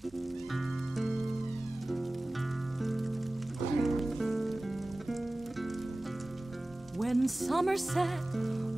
When Summerset,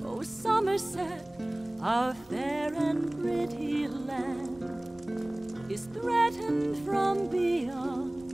oh Summerset, our fair and pretty land, is threatened from beyond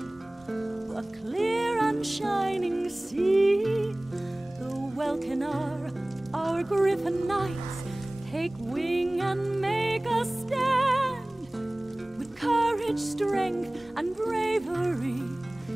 a clear and shining sea, the Welkynar, our gryphon knights, take wing and make a stand. Strength, and bravery,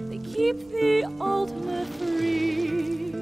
they keep the ultimate free.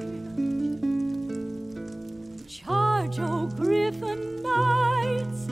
Charge, O Gryphon Knights,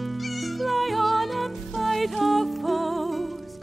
fly on and fight our foes.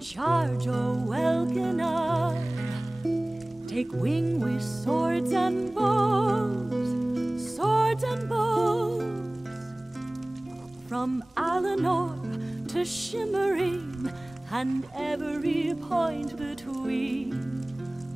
Charge, O Welkynar, take wing with swords and bows, swords and bows. From Alinor to Shimmerene, and every point between,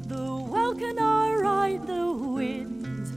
the Welkynar ride the winds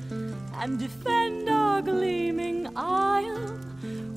and defend our gleaming isle,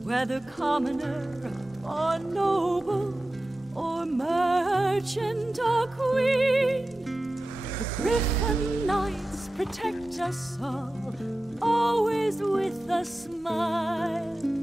whether commoner or noble, or merchant or queen. The Gryphon Knights protect us all, always with a smile.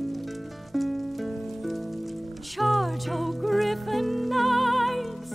O Gryphon Knights,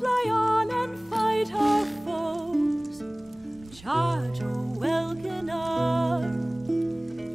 fly on and fight our foes. Charge, O Welkynar,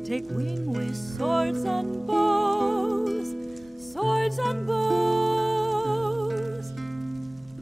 take wing with swords and bows, swords and bows.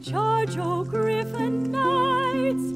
Charge, O Gryphon Knights,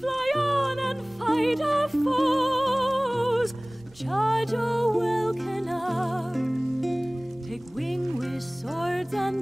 fly on and fight our foes. Charge, O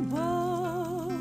bows.